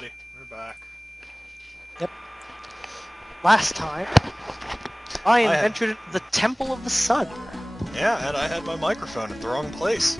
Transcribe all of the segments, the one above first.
everybody. We're back. Yep. Last time, I I had- the Temple of the Sun. Yeah, and I had my microphone at the wrong place.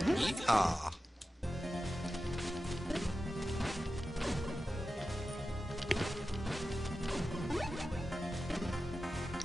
Mm-hmm.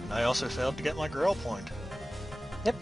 And I also failed to get my girl point. Yep.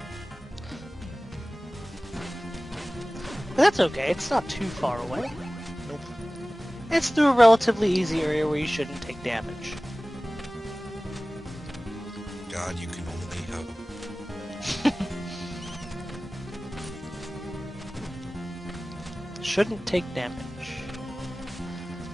But that's okay, it's not too far away. Nope. It's through a relatively easy area where you shouldn't take damage. God, you can only hope. Shouldn't take damage.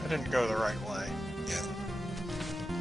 I didn't go the right way. Yeah.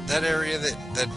That area that, that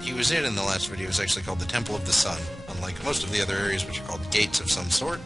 he was in in the last video is actually called the Temple of the Sun, unlike most of the other areas which are called gates of some sort.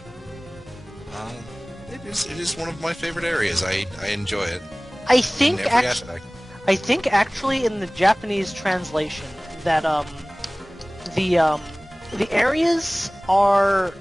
Um, it is it is one of my favorite areas. I, I enjoy it I think every act- aspect. I think actually in the Japanese translation that um the um the areas are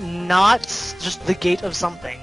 not just the gate of something.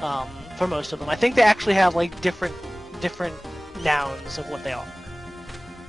Um, for most of them, I think they actually have like different different nouns of what they are.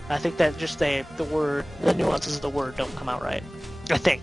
I think that just they the word the nuances of the word don't come out right. I think.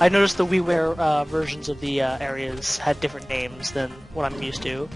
I noticed the WiiWare uh, versions of the uh, areas had different names than what I'm used to.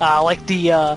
Uh, like the uh,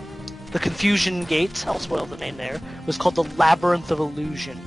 the Confusion Gate, I'll spoil the name there, was called the Labyrinth of Illusion.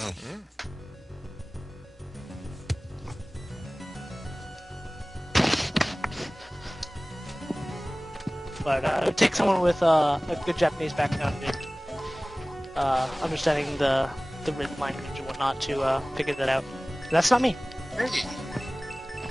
Oh, But uh, it would take someone with uh, a good Japanese background and uh, understanding the the rhythm language and whatnot to uh, figure that out. That's not me. Hey,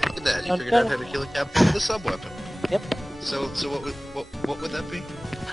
look at that! You figured out how to kill a cat with a sub weapon. Yep. So, so what would what what would that be?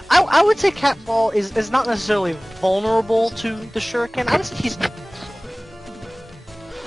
I, I would say Catball is, is not necessarily vulnerable to the shuriken. I would say he's.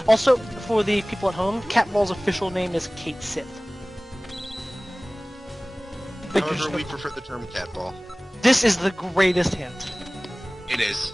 Also, for the people at home, Catball's official name is Cait Sith. However, we prefer the term cat ball. This is the greatest hint. It is.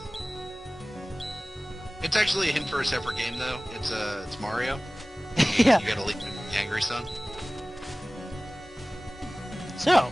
It's actually a hint for a separate game, though. It's uh, it's Mario. yeah. You gotta leave the angry son. So,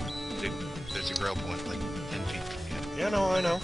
There's a grail point like ten feet from you. Yeah, no, I know.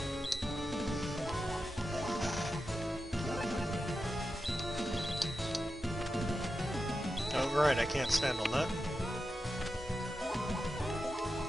Oh, right, I can't stand on that.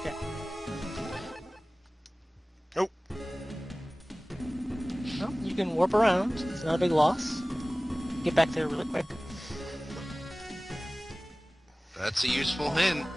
Okay. Nope. well, you can warp around. It's not a big loss. Get back there really quick. That's a useful hint.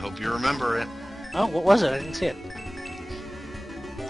I hope you remember it. Oh, what was it? I didn't see it.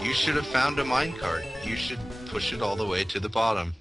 You should have found a minecart. You should push it all the way to the bottom.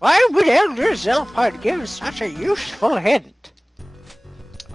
Why would Elder Xelpud give such a useful hint?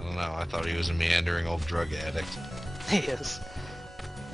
I don't know. I thought he was a meandering old drug addict. He is.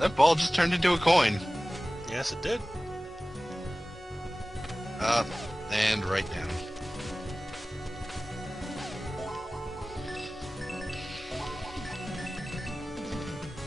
That ball just turned into a coin. Yes, it did. Up and right down.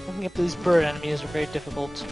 Looking up these bird enemies are very difficult.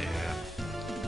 Yeah.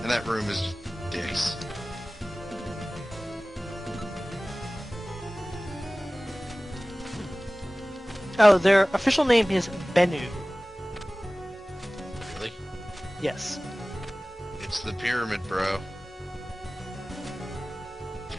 And that room is dicks. Oh, their official name is Bennu. Really? Yes. It's the pyramid, bro.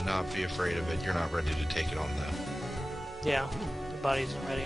Do not be afraid of it. You're not ready to take it on, though. Yeah. The body isn't ready.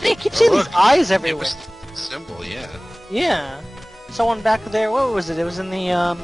They keep seeing these look, eyes It everywhere. was symbol, yeah. Yeah. Someone back there, what was it? It was in the, um,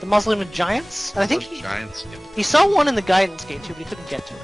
the Muslim Giants? And I think he, giants. yeah. he saw one in the guidance gate too, but he couldn't get to it.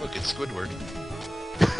Look, it's Squidward.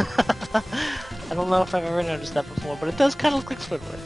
I don't know if I've ever noticed that before, but it does kind of look like Squidward.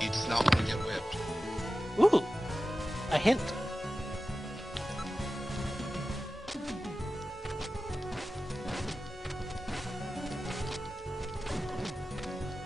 He does not want to get whipped. Ooh, a hint.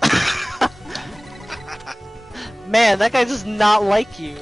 Man, that guy does not like you.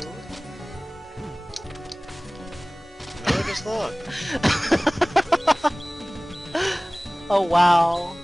No, I just thought. oh wow.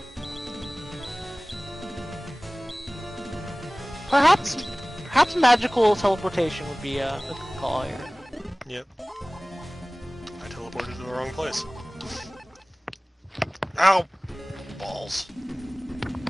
Perhaps, perhaps magical teleportation would be a, a good call here. Yep. I teleported to the wrong place. Ow! Balls.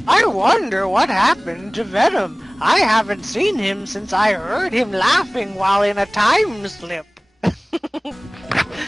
I wonder what happened to Venom. I haven't seen him since I heard him laughing while in a time slip.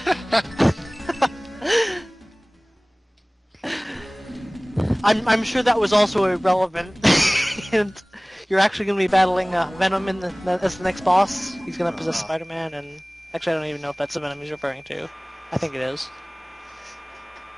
I'm, I'm sure that was also irrelevant. and you're actually going to be battling uh, Venom in the, as the next boss. He's going to possess Uh-huh. Spider-Man, and actually I don't even know if that's the Venom he's referring to. I think it is.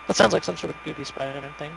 That sounds like some sort of goofy Spider-Man thing.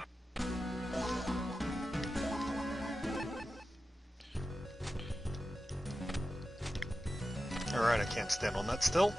Alright, I can't stand on that still.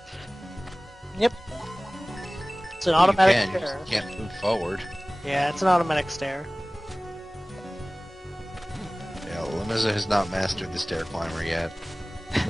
Yep. It's an automatic you can, you stare. just can't move forward. Yeah, it's an automatic stare. Yeah, Lemeza has not mastered the stair climber yet.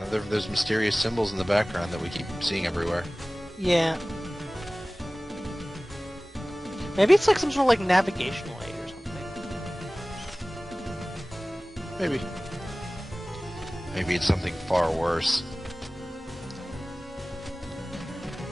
Now, there, there's mysterious symbols in the background that we keep seeing everywhere. Yeah. Maybe it's like some sort of like navigational aid or something. Maybe. Maybe it's something far worse.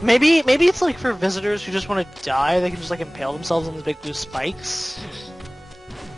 Maybe maybe it's like for visitors who just want to die, they can just like impale themselves on these big blue spikes.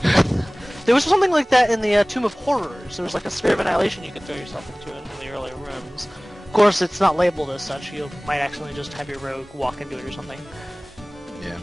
there was something like that in the uh, Tomb of Horrors. There was like a sphere of annihilation you could throw yourself into in the earlier rooms. Of course, it's not labeled as such. You might accidentally just have your rogue walk into it or something. Yeah.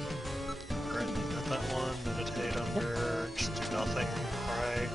Alright, got that one. Meditate under. Just do nothing. Alright.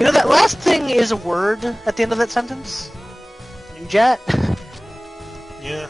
You know that last thing is a word at the end of that sentence. Ujat. Yeah.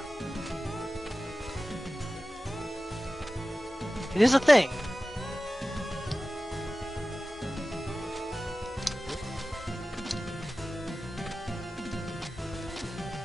It is a thing.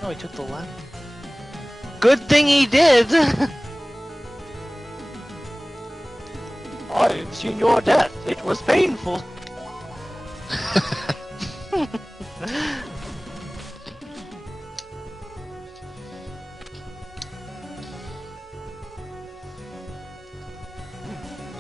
Oh, he took the left. Good thing he did! I've seen your death. It was painful.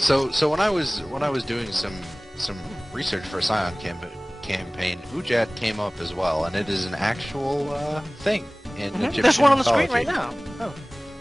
So, so when I was when I was doing some some research for a Scion camp- campaign, Ujat came up as well, and it is an actual uh, thing in Mhm. Egyptian There's one on the screen right now. Oh.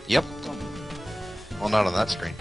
Yep. Well, not on that screen.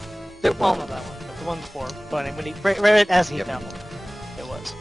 Well, not that one, but the one before. But when he, right, right as he Yep. found them, it was.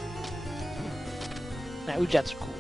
Now, Ujats are cool.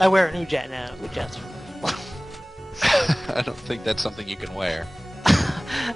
I wear an Ujat now. Ujats are cool. I don't think that's something you can wear.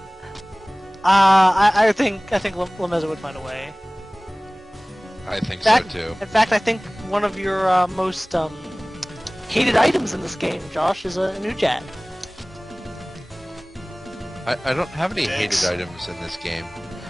Uh, I, I think I think Lemeza would find a way. I think That- so too. In fact, I think one of your uh, most um, hated items in this game, Josh, is a, new Ujat. I, I don't have any Thanks. hated items in this game.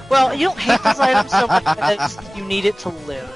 Well, you don't hate this item so much as you need it to live.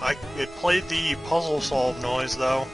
I it played the puzzle solve noise though.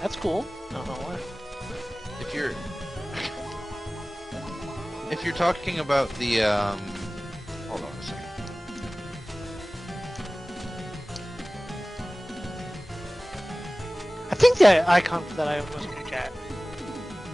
That's cool. I don't know why. If you're if you're talking about the um, hold on a second. I think the icon for that item was Ujat.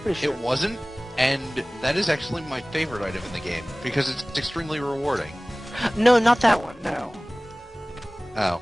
Pretty sure. It wasn't, and that is actually my favorite item in the game because it's extremely rewarding. No, not that one. No. Oh,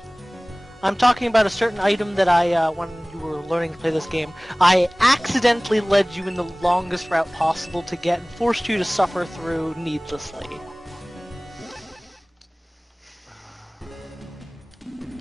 I'm talking about a certain item that I, uh, were learning to play this game, I accidentally led you in the longest route possible to get and forced you to suffer through needlessly.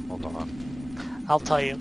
hold on. I'll tell you.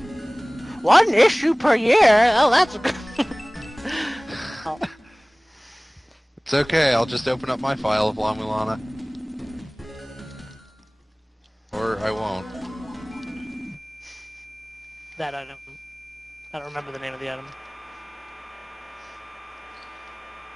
One issue per year? Oh, that's good. oh, It's okay. I'll just open up my file of La Mulana. Or I won't. that item. I don't remember the name of the item.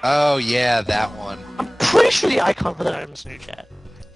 Oh yeah, that one. I'm pretty sure the icon for that item is Ujat.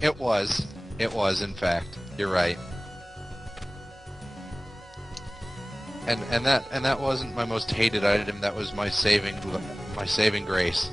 It was. It was, in fact. You're right. And and that and that wasn't my most hated item. That was my saving my saving grace.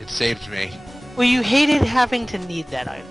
It saved me. Well, you hated having to need that item.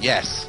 Yes.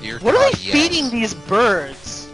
Dear What are they yes. feeding these birds?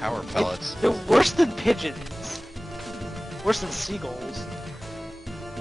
Power pellets. They're worse than pigeons. Worse than seagulls.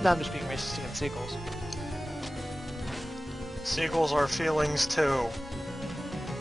No, I'm just being racist against seagulls. Seagulls are feelings too.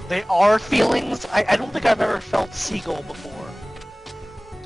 They are feelings. I, I don't think I've ever felt seagull before.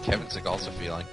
Kevin Seagal's a feeling.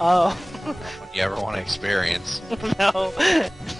Oh, When you ever want to experience. no.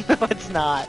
no, it's not.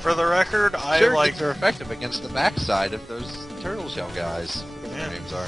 For the record, I sure, like. are effective against the backside of those turtle shell guys. Yeah. their names are.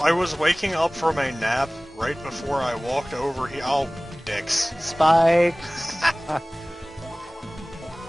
I was waking up from a nap right before I walked over here. Oh, dicks. Spike.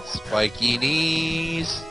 Spiky knees.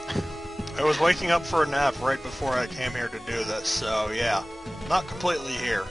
I was waking up for a nap right before I came here to do this, so yeah. Not completely here.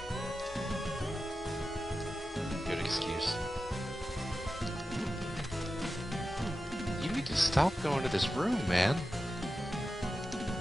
Stop going to this room, man.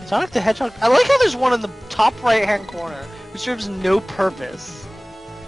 Sonic the Hedgehog. I like how there's one in the top right hand corner who serves no purpose.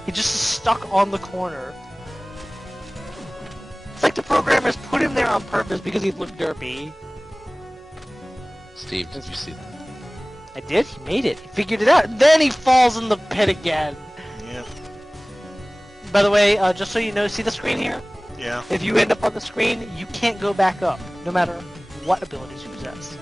He just is stuck on the corner. It's like the programmers put him there on purpose because he looked derpy. Steve, did you see that? I did. He made it. He figured it out. Then he falls in the pit again. Yeah. By the way, uh, just so you know, see the screen here? Yeah. If you end up on the screen, you can't go back up, no matter what abilities you possess.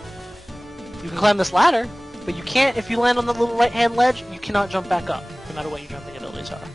You can climb this ladder, but you can't, if you land on the little right-hand ledge, you cannot jump back up, no matter what your jumping abilities are.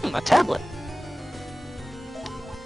Hmm, a tablet.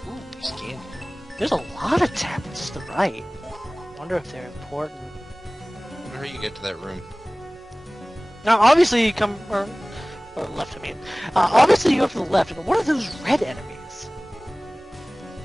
Ooh, he's candy. There's a lot of tablets to the right. wonder if they're important. I wonder how you get to that room. Now, obviously, you come, or, or left, I mean. Uh, obviously, you go to the left, and what are those red enemies?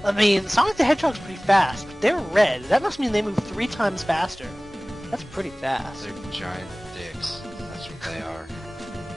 I mean, Sonic the Hedgehog's pretty fast, but they're red. That must mean they move three times faster. That's pretty fast. They're giant dicks. That's what they are.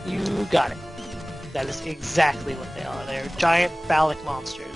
You got it. That is exactly what they are. They're giant phallic monsters.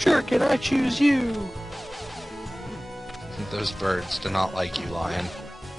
Sure, can I choose you? Those birds do not like you, Lion.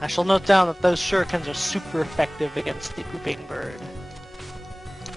I shall note down that those shurikens are super effective against the pooping bird.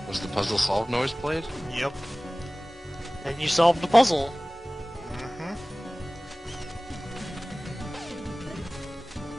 Was the puzzle solved noise played? Yep. And you solved the puzzle. Mm-hmm.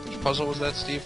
Which puzzle was that, Steve?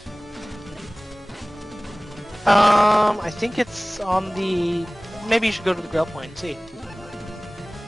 Um, I think it's on the... Maybe you should go to the Grail Point and see.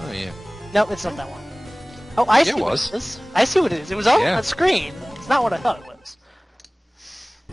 Oh yeah. No, it's not that one. Oh, I Yeah, see it what was. it is. I see what it is. It was on Yeah. the screen. It's not what I thought it was.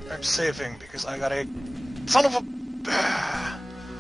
I'm saving because I got a son of a.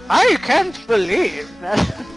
I can't believe that.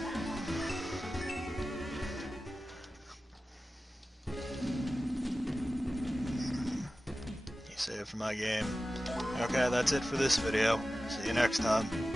Saved my game. Okay, that's it for this video. See you next time.